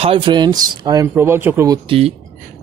Hi friends, I am Prabal Chakraborty.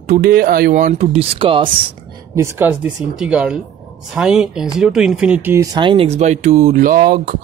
Today I want to discuss discuss this integral sine 0 to infinity sine x by 2 log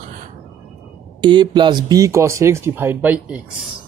a plus b cos x divided by x.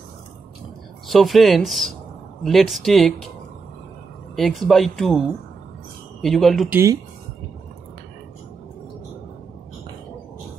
So friends, let's take x by 2 is equal to t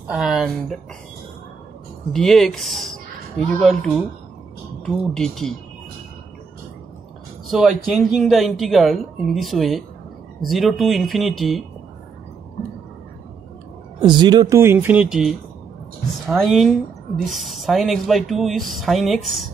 and dx is equal to 2 dt so i changing the integral in this way 0 to infinity 0 to infinity sine this sine x by 2 is sine x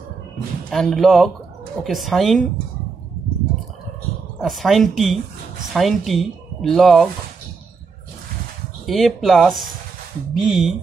and log okay sine uh, sine t sine t log a plus b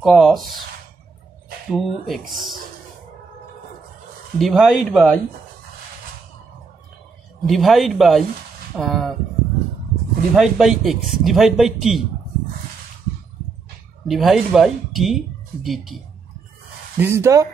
cos 2x by divide by uh, divide by x divide by t divide by t dt this is the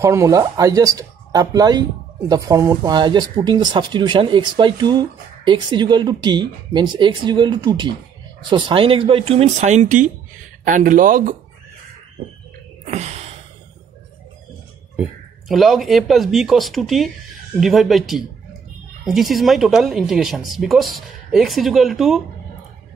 formula i just apply the formula i just putting the substitution x by 2 x is equal to t means x is equal to 2t so sine x by 2 means sine t and log log a plus b cos 2t divided by t. This is my total integrations because x is equal to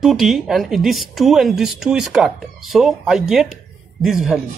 2t and this 2 and this 2 is cut. So i get this value.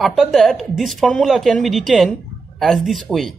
After that this formula can be written as this way.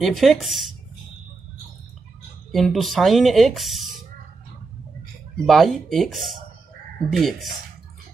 Fx into sine x by x dx.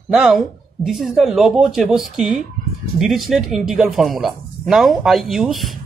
Now this is the Lobachevsky Dirichlet integral formula. Now I use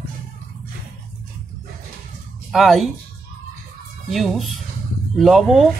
I use Lobo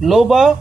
Loba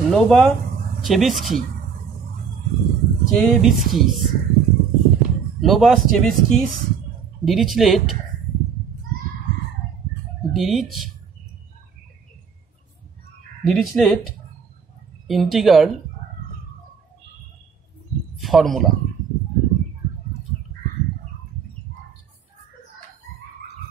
Loba Chebysky Chebysky's Lobas Chebysky's Dirichlet Dirich Dirichlet integral formula.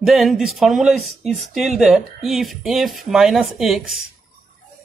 Then this formula is, is that if f minus x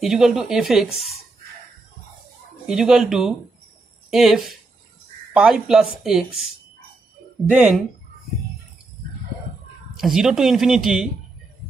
is equal to fx is equal to f pi plus x then 0 to infinity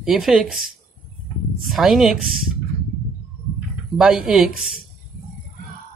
fx sin x by x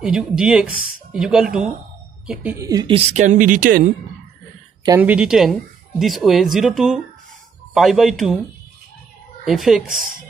dx is equal to it can be written can be written this way 0 to pi by 2 fx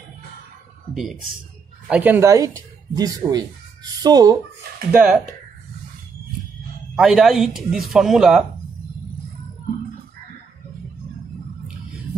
dx. I can write this way. So that i write this formula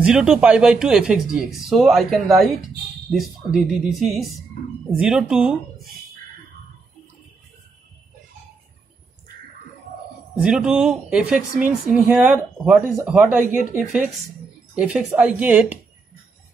0 to pi by 2 fx dx. So i can write this this is 0 to 0 to fx means in here what is what I get fx fx I get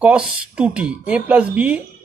cos 2t a plus b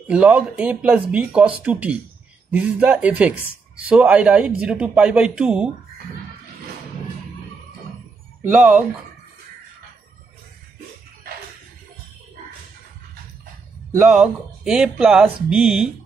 log a plus b cos 2t this is the fx so I write 0 to pi by 2 log log a plus b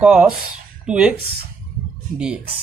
cos 2x dx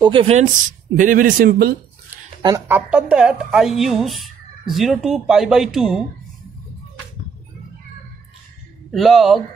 okay friends very very simple. And after that I use 0 to pi by 2 log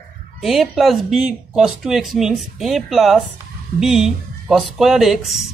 a plus b cos 2x means a plus b cos square x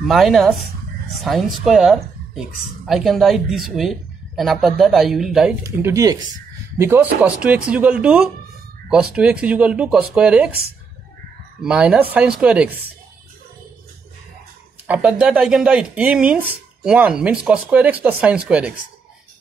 minus sine square x. I can write this way. And after that I will write into dx. Because cos 2x is equal to cos 2x is equal to cos square x minus sine square x after that I can write a means 1 means cos square x plus sine square x.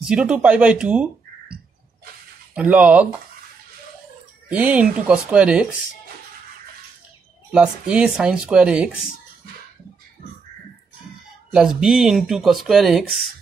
0 to pi by 2 log a into cos square x plus a sine square x plus b into cos square x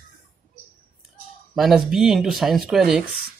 minus b into sine square x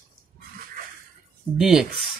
dx.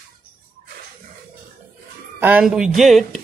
And we get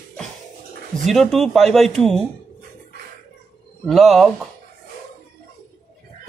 0 to pi by 2 log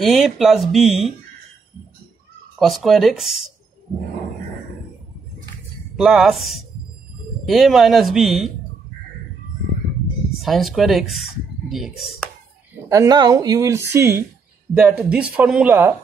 a plus b cos square x plus a minus b sine square x dx. And now you will see that this formula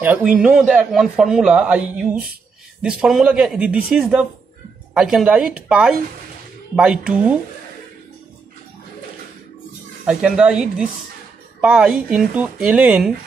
uh, we know that one formula I use. This formula this is the I can write pi by 2 I can write this pi into ln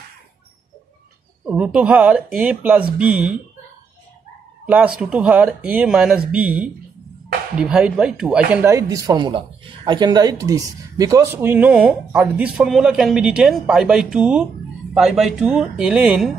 root over a plus b plus root over a minus b divided by 2 I can write this formula. I can write this because we know or this formula can be written pi by 2 pi by 2 ln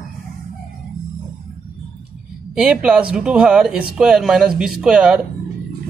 a plus root over a square minus b square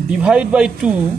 divided by 2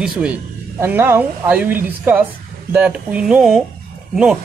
this way. And now I will discuss that we know note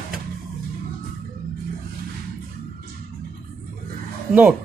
note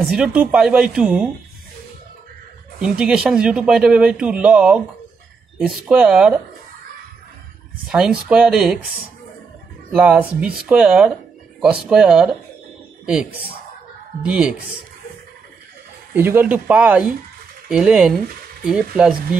0 to pi by 2 integration 0 to pi by 2 log square sine square x plus b square cos square x dx is equal to pi ln a plus b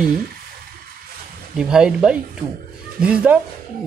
divided by 2 this is the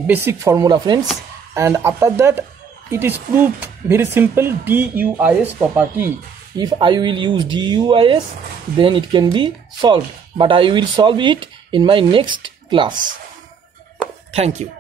basic formula friends. And after that it is proved very simple DUIS property. If I will use DUIS then it can be solved. But I will solve it in my next class. Thank you